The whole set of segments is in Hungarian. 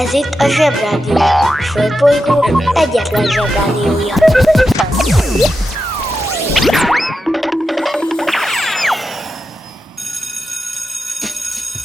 Ez itt a Zsebrádió. A Földbolygó egyetlen Zsebrádiója.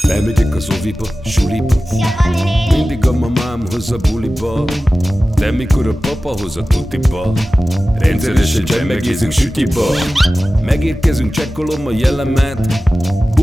Bemegyek az oviba, suliba Mindig a mamám hoz a buliba De mikor a papa hoz a tutiba Rendszeresen csemmegézünk sütiba Megérkezünk, csekkolom a jellemet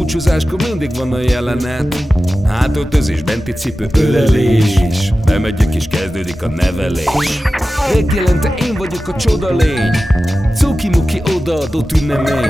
Búcsúzáskor mindig van a jelenet. Hátöltözés, benti cipő, ölelés. Bemegyek és kezdődik a nevelés. Reggelente én vagyok a csoda lény. Cuki-muki odaadott ünnemény.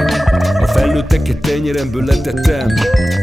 A felnőtteket tenyeremből letettem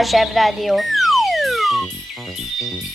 a Zsebrádió.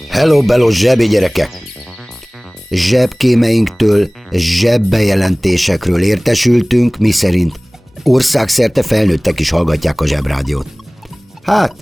Hello, bello, zsebi gyerekek! Zsebkémeinktől zsebbejelentésekről értesültünk, miszerint országszerte felnőttek is hallgatják a zsebrádiót. Hát,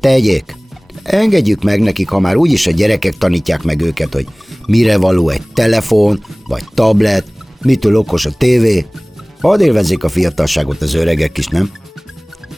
tegyék! Engedjük meg nekik, ha már úgyis a gyerekek tanítják meg őket, hogy mire való egy telefon, vagy tablet, mitől okos a tévé. Hadd élvezzék a fiatalságot az öregek is, nem?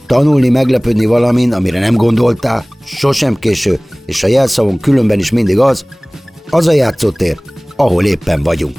Tanulni, meglepődni valamin, amire nem gondoltál, sosem késő, és a jelszavon különben is mindig az, az a játszótér, ahol éppen vagyunk.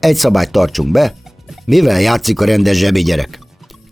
Egy szabályt tartsunk be, mivel játszik a rendes zsebi gyerek.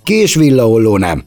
Kés villaholló nem,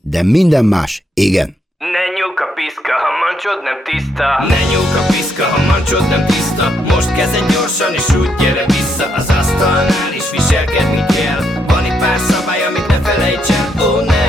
de minden más igen. Ne nyúk a piszka, ha mancsod nem tiszta Ne nyúk a piszka, ha mancsod nem tiszta Most kezded gyorsan és úgy gyere vissza Az asztalnál is viselkedni kell Van itt pár szabály, amit ne felejts el, ó ne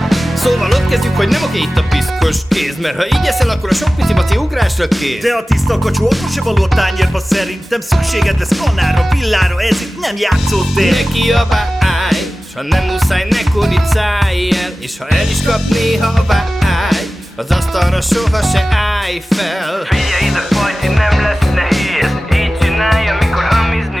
Szóval ott kezdjük, hogy nem oké itt a piszkos kéz Mert ha így eszel, akkor a sok pici maci ugrásra kész De a tiszta kacsó akkor se való a tányérba szerintem Szükséged lesz kanára, villára, ez itt nem játszótér. Ne kiabálj, s ha nem muszáj, ne kuricálj el És ha el is kap néha vágy Az asztalra soha se állj fel. Figyelj ide, fajti, nem lesz nehéz Így csinálj, amikor hamizni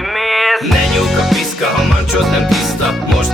mész. Ne nyúk a piszka, ha mancsod nem tiszta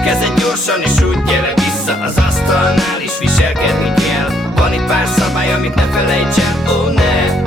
Most kezded gyorsan és úgy gyere vissza Az asztalnál is viselkedni kell. Van itt pár szabály, amit ne felejts el, ó ne.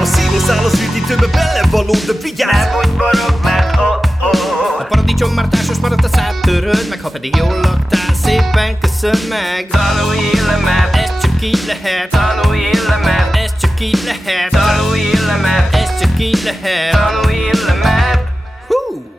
A színuszál az üdítőbe belevaló, de vigyázz! Hogy barog, mert oh, oh. A paradicsom már társas maradt a szád töröd meg Ha pedig jól laktál, szépen köszön meg! Tanulj le, mert ez csak így lehet! Tanulj le, mert ez csak így lehet! Tanulj le, mert ez csak így lehet! Tanulj le, mert Hú!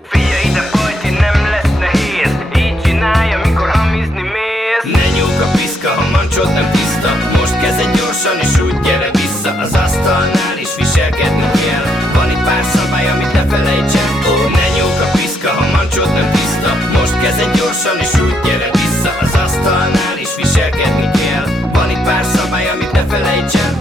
Piszka, ha mancsod nem tiszta. Most kezded gyorsan és úgy gyere vissza. Az asztalnál is viselkedni kell. Van itt pár szabály, amit ne felejts el Ó, ne nyúk a piszka, ha mancsod nem tiszta. Most kezded gyorsan és úgy gyere vissza. Az asztalnál is viselkedni kell. Van itt pár szabály, amit ne felejts el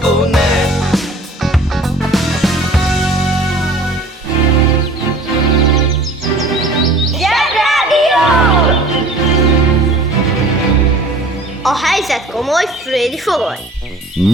A helyzet komoly, Freddy fogoly.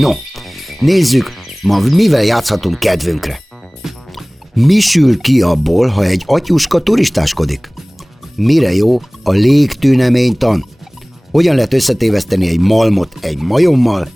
No, nézzük, ma mivel játszhatunk kedvünkre. Mi sül ki abból, ha egy atyuska turistáskodik? Mire jó a légtűneménytan? Hogyan lehet összetéveszteni egy malmot egy majommal?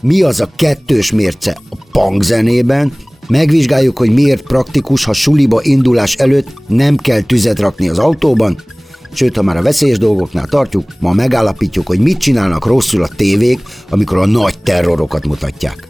Mi az a kettős mérce a punkzenében? Megvizsgáljuk, hogy miért praktikus, ha suliba indulás előtt nem kell tüzet rakni az autóban, Sőt, ha már a veszélyes dolgoknál tartjuk, ma megállapítjuk, hogy mit csinálnak rosszul a tévék, amikor a nagy terrorokat mutatják.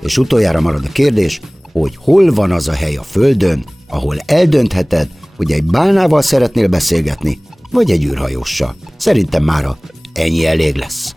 És utoljára marad a kérdés, hogy hol van az a hely a Földön, ahol eldöntheted, hogy egy bálnával szeretnél beszélgetni, vagy egy űrhajóssal. Szerintem mára ennyi elég lesz.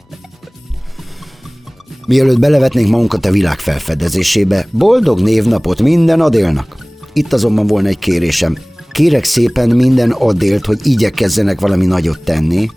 Mielőtt belevetnénk magunkat a világ felfedezésébe, boldog névnapot minden Adélnak! Itt azonban volna egy kérésem. Kérek szépen minden Adélt, hogy igyekezzenek valami nagyot tenni,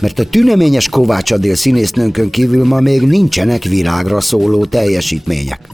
mert a tüneményes Kovács Adél színésznőnkön kívül ma még nincsenek világra szóló teljesítmények.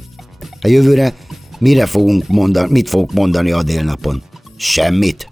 A jövőre mire fogunk mondani, mit fogunk mondani Adél napon? Semmit.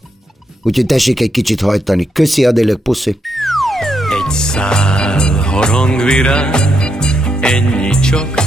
Úgyhogy tessék egy kicsit hajtani. Köszi Adélök, puszi. Egy szál harangvirág, ennyi csak,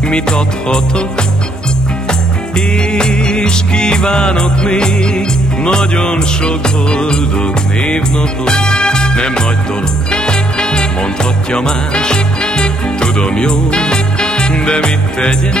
mit adhatok, és kívánok még nagyon sok boldog névnapot. Nem nagy dolog, mondhatja más, tudom jó, de mit tegyek?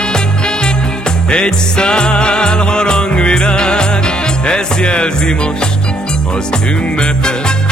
Egy szál harangvirág, ez jelzi most az ünnepet.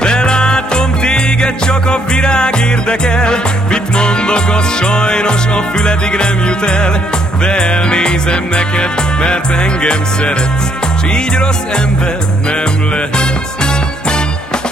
De látom téged csak a virág érdekel Mit mondok, az sajnos a füledig nem jut el De szeretsz S így rossz ember nem lehetsz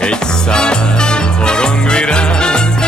Egy szál harangvirág,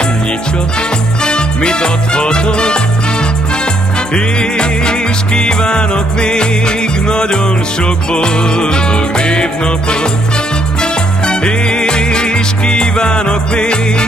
ennyi csak Mit adhatok? És kívánok még nagyon sok boldog névnapot és kívánok még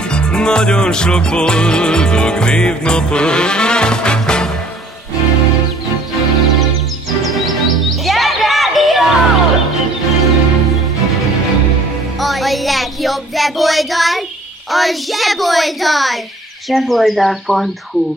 nagyon sok boldog névnapot. Weboldal a zseboldal! zseboldal.hu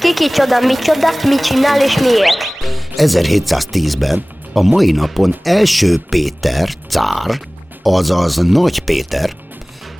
Kiki csoda, mi csoda, mit csinál és miért? 1710-ben a mai napon első Péter, cár, azaz Nagy Péter,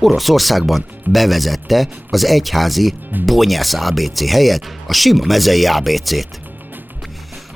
Oroszországban bevezette az egyházi Bonyász ABC helyett a sima mezei ABC-t.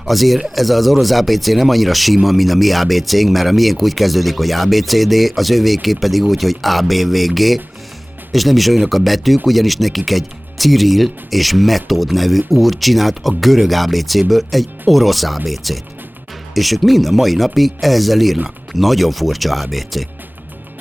Azért ez az orosz ABC nem annyira sima, mint a mi ABC-nk, mert a miénk úgy kezdődik, hogy ABCD, az övéké pedig úgy, hogy ABVG, és nem is olyanok a betűk, ugyanis nekik egy Cyril és Metód nevű úr csinált a görög ABC-ből egy orosz ABC-t. És ők mind a mai napig ezzel írnak. Nagyon furcsa ABC.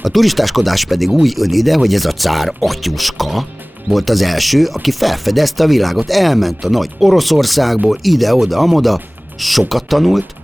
A turistáskodás pedig úgy jön ide, hogy ez a cár atyuska volt az első, aki felfedezte a világot, elment a nagy Oroszországból ide-oda, amoda, sokat tanult,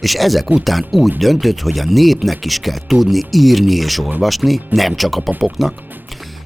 és ezek után úgy döntött, hogy a népnek is kell tudni írni és olvasni, nem csak a papoknak,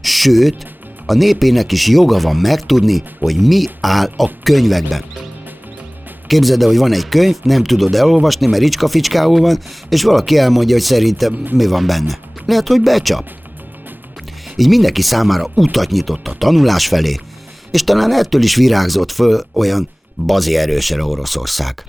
sőt, a népének is joga van megtudni, hogy mi áll a könyvekben. Képzeld el, hogy van egy könyv, nem tudod elolvasni, mert ricska-ficskául van, és valaki elmondja, hogy szerintem mi van benne. Lehet, hogy becsap. Így mindenki számára utat nyitott a tanulás felé, és talán ettől is virágzott föl olyan bazi erősre Oroszország.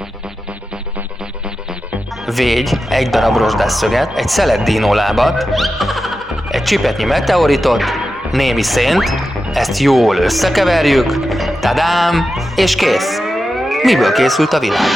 Végy egy darab rozsdásszöget, egy szelet dínólábat, egy csipetnyi meteoritot, némi szént, ezt jól összekeverjük, tadám, és kész. Miből készült a világ?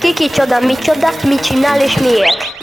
Kiki csoda, mi csoda, mit csinál és miért?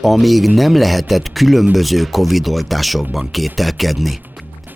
Amíg nem lehetett különböző Covid oltásokban kételkedni,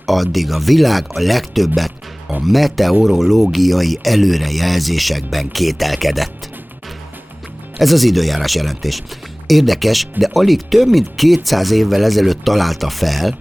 addig a világ a legtöbbet a meteorológiai előrejelzésekben kételkedett. Ez az időjárás jelentés. Érdekes, de alig több mint 200 évvel ezelőtt találta fel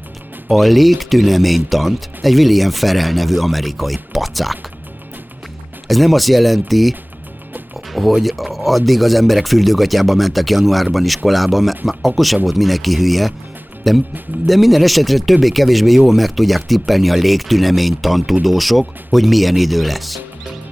a légtüneménytant egy William Ferrell nevű amerikai pacák. Ez nem azt jelenti, hogy addig az emberek fürdőgatyába mentek januárban iskolába, mert már akkor sem volt mindenki hülye, de, de minden esetre többé-kevésbé jól meg tudják tippelni a légtünemény tantudósok, hogy milyen idő lesz.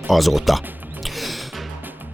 Azóta.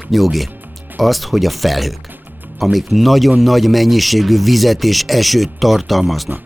Nyugi, azt, hogy a felhők, amik nagyon nagy mennyiségű vizet és esőt tartalmaznak.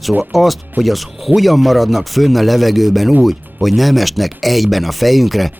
Szóval azt, hogy az hogyan maradnak fönn a levegőben úgy, hogy nem esnek egyben a fejünkre,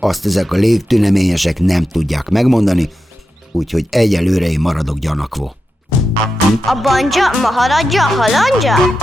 azt ezek a légtüneményesek nem tudják megmondani, úgyhogy egyelőre én maradok gyanakvó. A banja, maharadja, halandja?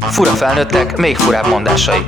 Fura felnőttek, még furább mondásai.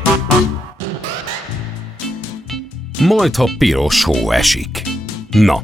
Majd, ha piros hó esik. Na,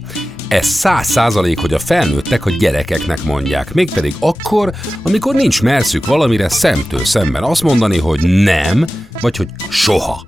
Ez száz százalék, hogy a felnőttek a gyerekeknek mondják, mégpedig akkor, amikor nincs merszük valamire szemtől szemben azt mondani, hogy nem, vagy hogy soha.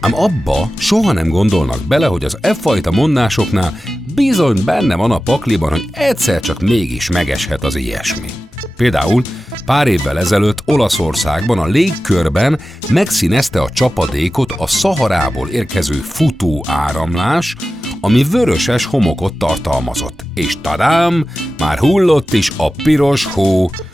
Ám abba soha nem gondolnak bele, hogy az e fajta mondásoknál bizony benne van a pakliban, hogy egyszer csak mégis megeshet az ilyesmi. Például pár évvel ezelőtt Olaszországban a légkörben megszínezte a csapadékot a Szaharából érkező futó áramlás, ami vöröses homokot tartalmazott. És tadám, már hullott is a piros hó,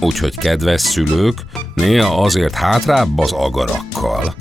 úgyhogy kedves szülők, néha azért hátrább az agarakkal.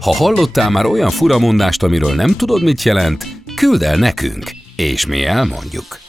Ha hallottál már olyan furamondást, amiről nem tudod, mit jelent, küld el nekünk, és mi elmondjuk.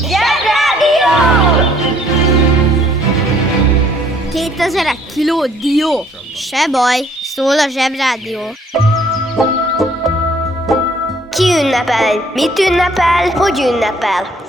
Zsebrádió! 2000 kiló dió. Se baj, szól a zsebrádió. Ki ünnepel? Mit ünnepel? Hogy ünnepel?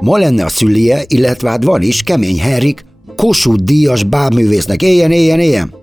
Ma lenne a szülie, illetve hát van is, Kemény Henrik, Kossuth díjas bábművésznek. Éljen, éljen, éljen!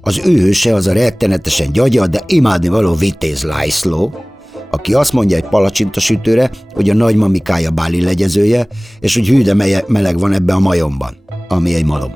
Az ő hőse az a rettenetesen gyagya, de imádni való Vitéz László, aki azt mondja egy palacsintasütőre, hogy a nagymamikája báli legyezője, és hogy hű, de meleg van ebbe a majomban, ami egy malom.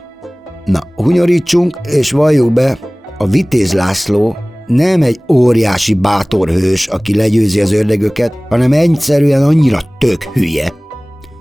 Na, hunyorítsunk, és valljuk be, a Vitéz László nem egy óriási bátor hős, aki legyőzi az ördögöket, hanem egyszerűen annyira tök hülye,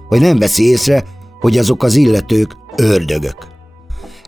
hogy nem veszi észre, hogy azok az illetők ördögök.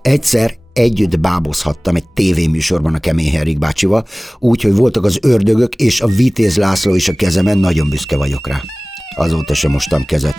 Egyszer együtt bábozhattam egy tévéműsorban a Kemény Henrik bácsival, úgyhogy voltak az ördögök, és a Vitéz László is a kezemen, nagyon büszke vagyok rá. Azóta sem mostam kezet.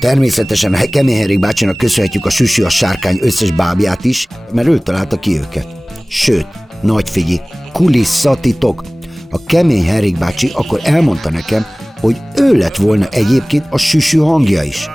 Természetesen a Kemény Henrik bácsinak köszönhetjük a Süsű a sárkány összes bábját is, mert ő találta ki őket. Sőt, nagy figyi, kulisszatitok. A Kemény Henrik bácsi akkor elmondta nekem, hogy ő lett volna egyébként a Süsű hangja is.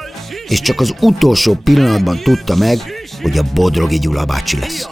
És csak az utolsó pillanatban tudta meg, hogy a Bodrogi Gyula bácsi lesz.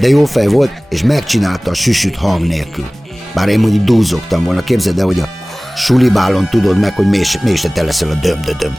De jó fej volt, és megcsinálta a süsüt hang nélkül. Bár én mondjuk dúzogtam volna, képzeld el, hogy a sulibálon tudod meg, hogy mély, mély se te leszel a dömdödöm.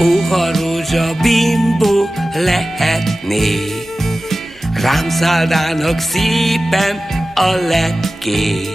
Óha rózsa bimbó lehetné, rám szállnának szépen a lepké.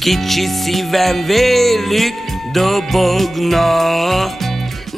Kicsi szívem vélük dobogna,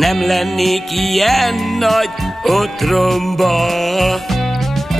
nem lennék ilyen nagy otromba.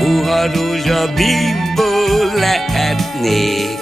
Óha rózsa bimbó lehetnék,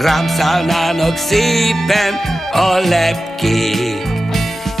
rám szállnának szépen a lepkék.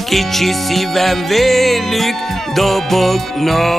Kicsi szívem vélük dobogna,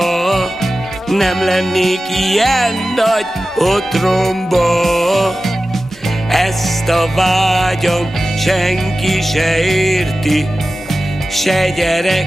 nem lennék ilyen nagy otromba. Ezt a vágyam senki se érti, se gyerek,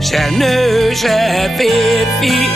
se nő, se férfi,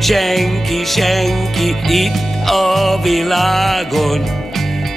senki, senki itt a világon.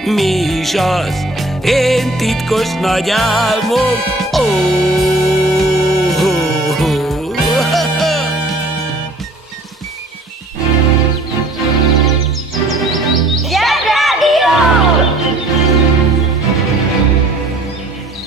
Mi is az, én titkos nagy álmom, ó, oh, oh, oh. Zsebrádió!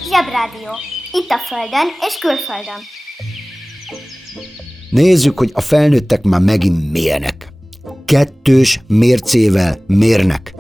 Zsebrádió. Itt a Földön és külföldön. Nézzük, hogy a felnőttek már megint milyenek. Kettős mércével mérnek.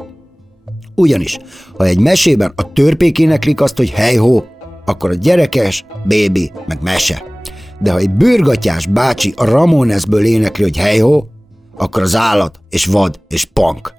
Ugyanis, ha egy mesében a törpék éneklik azt, hogy hejhó, akkor a gyerekes, bébi, meg mese. De ha egy bőrgatyás bácsi a Ramonesből énekli, hogy hejhó, akkor az állat, és vad, és punk.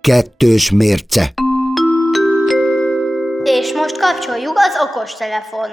Kettős mérce. És most kapcsoljuk az okostelefon.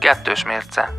Kettős mérce.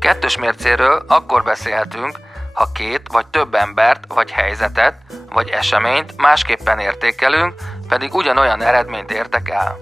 Kettős mércéről akkor beszélhetünk, ha két vagy több embert, vagy helyzetet, vagy eseményt másképpen értékelünk, pedig ugyanolyan eredményt értek el.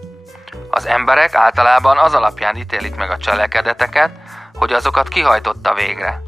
Az emberek általában az alapján ítélik meg a cselekedeteket, hogy azokat kihajtotta végre.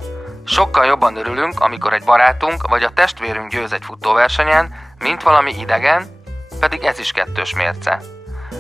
Sokkal jobban örülünk, amikor egy barátunk vagy a testvérünk győz egy futóversenyen, mint valami idegen, pedig ez is kettős mérce.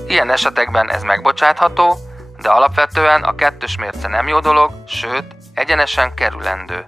Ilyen esetekben ez megbocsátható, de alapvetően a kettős mérce nem jó dolog, sőt, egyenesen kerülendő.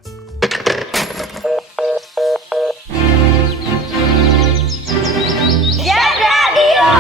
Zsebrádió!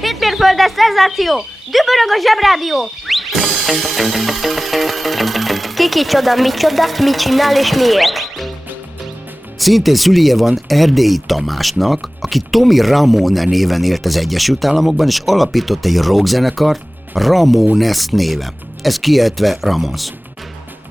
Hétmérföldes szenzáció! Dübörög a zsebrádió! Kiki csoda, micsoda, mit csinál és miért? Szintén szülije van Erdélyi Tamásnak, aki Tommy Ramone néven élt az Egyesült Államokban, és alapított egy rockzenekart Ramones néven. Ez kiejtve Ramones.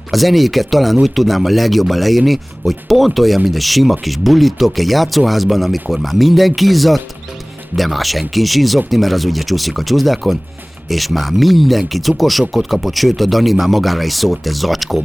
A zenéjüket talán úgy tudnám a legjobban leírni, hogy pont olyan, mint egy sima kis bulítok egy játszóházban, amikor már mindenki izzadt, de már senki sincs zokni, mert az ugye csúszik a csúszdákon, és már mindenki cukorsokkot kapott, sőt a Dani már magára is szólt egy zacskó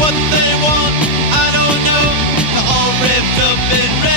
what they want. I don't know. They're all ripped up and.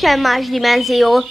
Teljesen más dimenzió.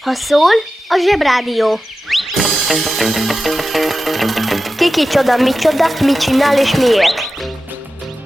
Ha szól, a zsebrádió. Kiki csoda, micsoda, mit csinál és miért?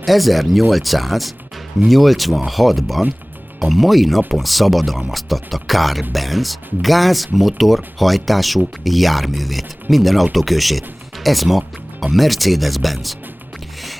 1886-ban a mai napon szabadalmaztatta Carl Benz gázmotor hajtású járművét, minden autókősét. Ez ma a Mercedes-Benz.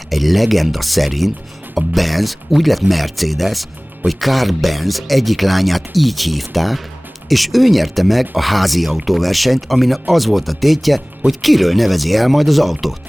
Egy legenda szerint a Benz úgy lett Mercedes, hogy Carl Benz egyik lányát így hívták, és ő nyerte meg a házi autóversenyt, aminek az volt a tétje, hogy kiről nevezi el majd az autót.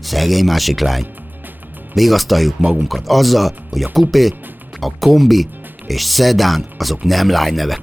Szegény másik lány. Vigasztaljuk magunkat azzal, hogy a kupé, a kombi és szedán azok nem lánynevek.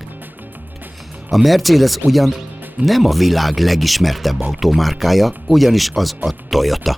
A Mercedes ugyan nem a világ legismertebb automárkája, ugyanis az a Toyota.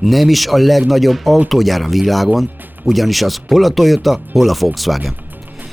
Nem is a legnagyobb autógyár a világon, ugyanis az hol a Toyota, hol a Volkswagen.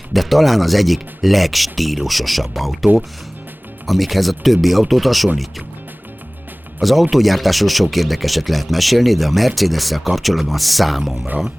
De talán az egyik legstílusosabb autó, amikhez a többi autót hasonlítjuk. Az autógyártásról sok érdekeset lehet mesélni, de a mercedes kapcsolatban számomra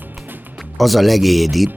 az a legédibb,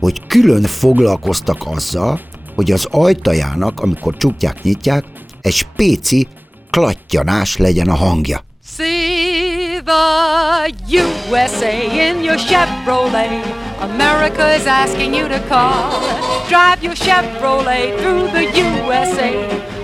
hogy külön foglalkoztak azzal, hogy az ajtajának, amikor csukják, nyitják, egy spéci klattyanás legyen a hangja. See the USA in your Chevrolet. America is asking you to call. Drive your Chevrolet through the USA.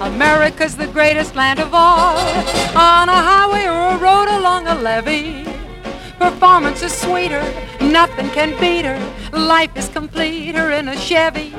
America's the greatest land of all. On a highway or a road along a levee. Performance is sweeter, nothing can beat her. Life is completer in a Chevy.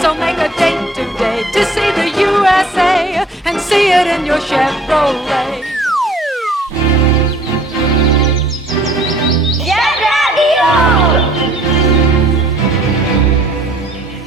So make a date today to see the USA and see it in your Chevrolet.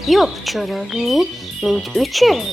Jobb csorogni, mint ücsörög?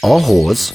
Ahhoz,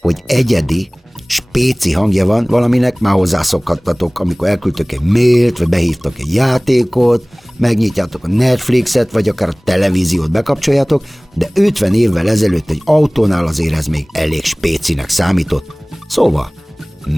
hogy egyedi, spéci hangja van valaminek, már hozzászokhattatok, amikor elküldtök egy mailt, vagy behívtok egy játékot, megnyitjátok a Netflixet, vagy akár a televíziót bekapcsoljátok, de 50 évvel ezelőtt egy autónál azért ez még elég spécinek számított. Szóval,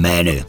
menő.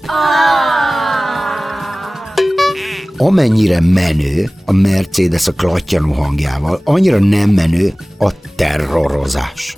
Amennyire menő a Mercedes a klattyanó hangjával, annyira nem menő a terrorozás.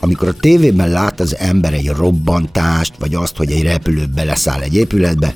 Amikor a tévében lát az ember egy robbantást, vagy azt, hogy egy repülő beleszáll egy épületbe,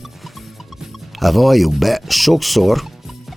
hát valljuk be, sokszor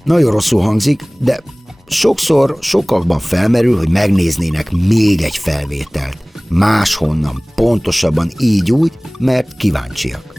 nagyon rosszul hangzik, de sokszor sokakban felmerül, hogy megnéznének még egy felvételt. Máshonnan, pontosabban így úgy, mert kíváncsiak.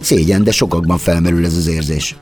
Szégyen, de sokakban felmerül ez az érzés.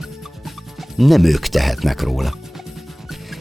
Nem ők tehetnek róla.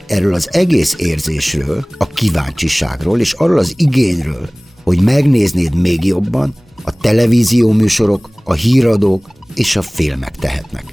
Erről az egész érzésről, a kíváncsiságról és arról az igényről, hogy megnéznéd még jobban, a televízió műsorok, a híradók és a filmek tehetnek.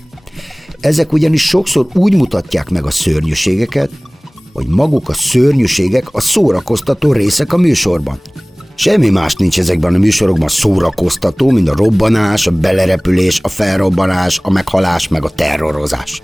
Ezek ugyanis sokszor úgy mutatják meg a szörnyűségeket, hogy maguk a szörnyűségek a szórakoztató részek a műsorban. Semmi más nincs ezekben a műsorokban szórakoztató, mint a robbanás, a belerepülés, a felrobbanás, a meghalás, meg a terrorozás.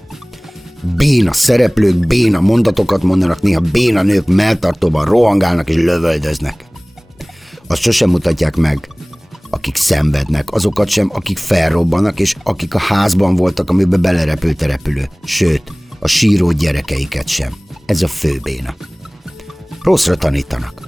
Béna szereplők, béna mondatokat mondanak, néha béna nők melltartóban rohangálnak és lövöldöznek. Azt sosem mutatják meg, akik szenvednek, azokat sem, akik felrobbanak, és akik a házban voltak, amiben belerepült a repülő. Sőt, a síró gyerekeiket sem. Ez a fő béna. Rosszra tanítanak.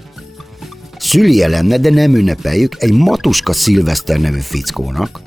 Szülie lenne, de nem ünnepeljük egy Matuska Szilveszter nevű fickónak,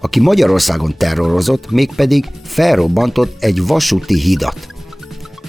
aki Magyarországon terrorozott, mégpedig felrobbantott egy vasúti hidat.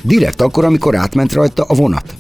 Direkt akkor, amikor átment rajta a vonat.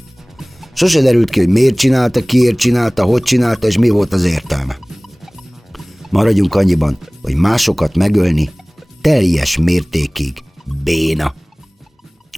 Sose derült ki, hogy miért csinálta, kiért csinálta, hogy csinálta, és mi volt az értelme. Maradjunk annyiban, hogy másokat megölni teljes mértékig béna.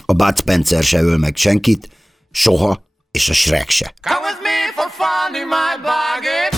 A Bud Spencer se öl meg senkit, soha, és a Shrek se. Come with me for finding my baggage.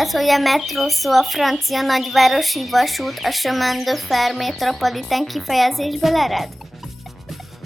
Tudtad, hogy a metró szó a francia nagyvárosi vasút a chemin de fer kifejezésből ered?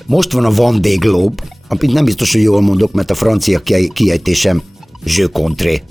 Most van a Vendée Globe, amit nem biztos, hogy jól mondok, mert a francia ki- kiejtésem Je contré.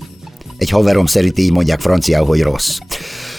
Egy haverom szerint így mondják franciául, hogy rossz.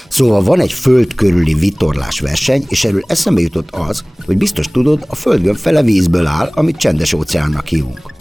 Szóval van egy föld körüli vitorlás verseny, és erről eszembe jutott az, hogy biztos tudod, a földgömb fele vízből áll, amit csendes óceánnak hívunk.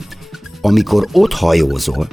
Amikor ott hajózol,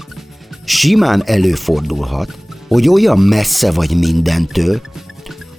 simán előfordulhat, hogy olyan messze vagy mindentől,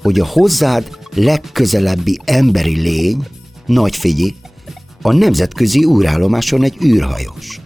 hogy a hozzád legközelebbi emberi lény, nagy figyi, a nemzetközi űrállomáson egy űrhajós.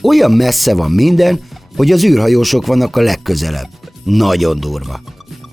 Olyan messze van minden, hogy az űrhajósok vannak a legközelebb. Nagyon durva.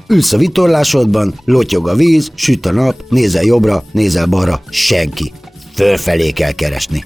Ülsz a vitorlásodban, lotyog a víz, süt a nap, nézel jobbra, nézel balra, senki. Fölfelé kell keresni.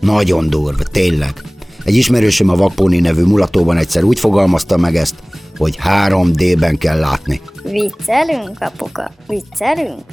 Nagyon durva, tényleg. Egy ismerősöm a Vakpóni nevű mulatóban egyszer úgy fogalmazta meg ezt, hogy 3D-ben kell látni. Viccelünk, apuka? Viccelünk?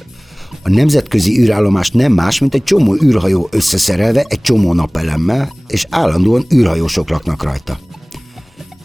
A nemzetközi űrállomás nem más, mint egy csomó űrhajó összeszerelve egy csomó napelemmel, és állandóan űrhajósok laknak rajta.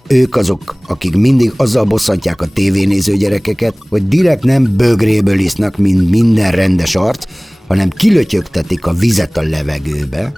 Ők azok, akik mindig azzal bosszantják a tévénéző gyerekeket, hogy direkt nem bögréből isznak, mint minden rendes arc, hanem kilötyögtetik a vizet a levegőbe,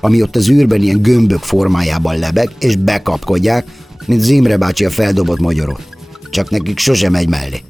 ami ott az űrben ilyen gömbök formájában lebeg, és bekapkodják, mint az Imre bácsi a feldobott magyarot. Csak nekik sosem megy mellé.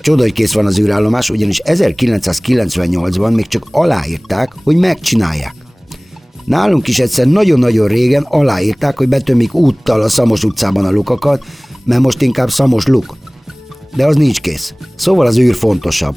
Csoda, hogy kész van az űrállomás, ugyanis 1998-ban még csak aláírták, hogy megcsinálják. Nálunk is egyszer nagyon-nagyon régen aláírták, hogy betömik úttal a Szamos utcában a lukakat, mert most inkább Szamos luk. De az nincs kész. Szóval az űr fontosabb.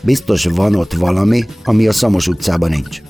Biztos van ott valami, ami a Szamos utcában nincs.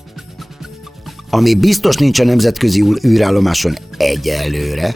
Ami biztos nincs a nemzetközi űrállomáson egyelőre,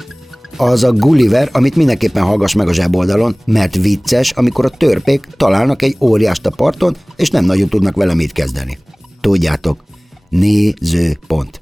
az a Gulliver, amit mindenképpen hallgass meg a zseboldalon, mert vicces, amikor a törpék találnak egy óriást a parton, és nem nagyon tudnak vele mit kezdeni. Tudjátok, nézőpont.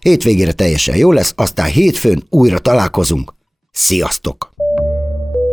Hétvégére teljesen jó lesz, aztán hétfőn újra találkozunk. Sziasztok!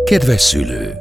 Kedves szülő!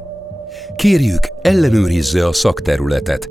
Kérjük, ellenőrizze a szakterületet,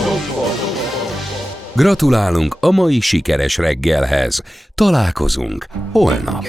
Gratulálunk a mai sikeres reggelhez. Találkozunk holnap.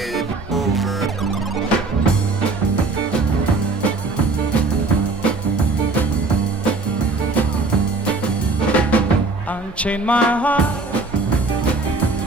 Unchain my heart,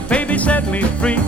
baby set me free.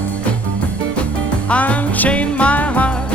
Unchain my heart,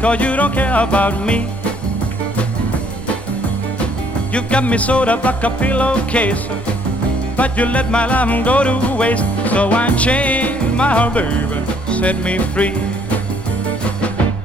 cause you don't care about me. You've got me sewed up like a pillowcase. But you let my love go to waste. So unchain my heart, baby. Set me free.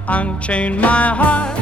Unchain my heart.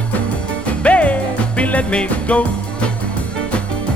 Baby, let me go.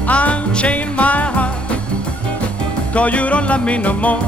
Unchain my heart. Cause you don't love me no more.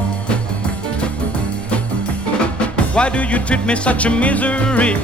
Why do you treat me such a misery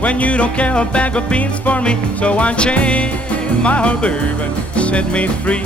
when you don't care a bag of beans for me? So unchain my heart, baby, set me free.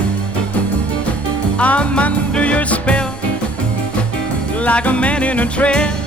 I'm under your spell like a man in a trance,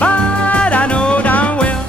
but I know damn well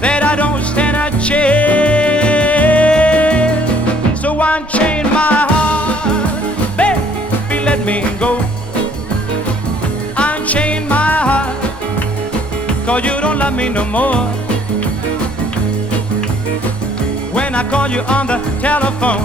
that I don't stand a chance. So unchain my heart, baby, let me go. Unchain my heart, cause you don't love me no more. When I call you on the telephone,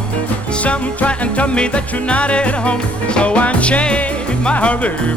some try and tell me that you're not at home. So I unchain my heart, baby,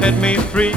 set me free.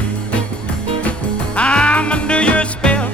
I'm under your spell,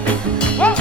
whoa,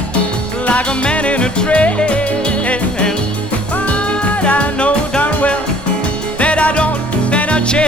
like a man in a trance. But I know darn well that I don't stand a chance.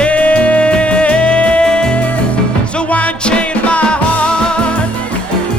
So unchain my heart,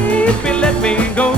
baby, let me go.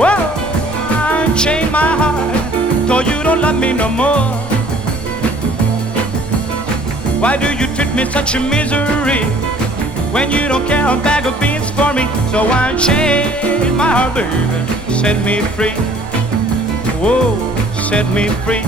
Whoa, unchain my heart, so you don't love me no more. Why do you treat me such a misery when you don't care a bag of beans for me? So unchain my heart, baby, set me free. Whoa, set me free.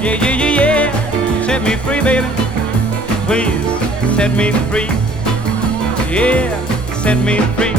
Yeah, yeah, yeah, yeah, set me free, baby. Please set me free. Yeah, set me free.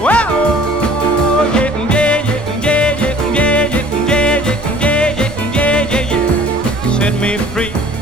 Whoa, Set me free.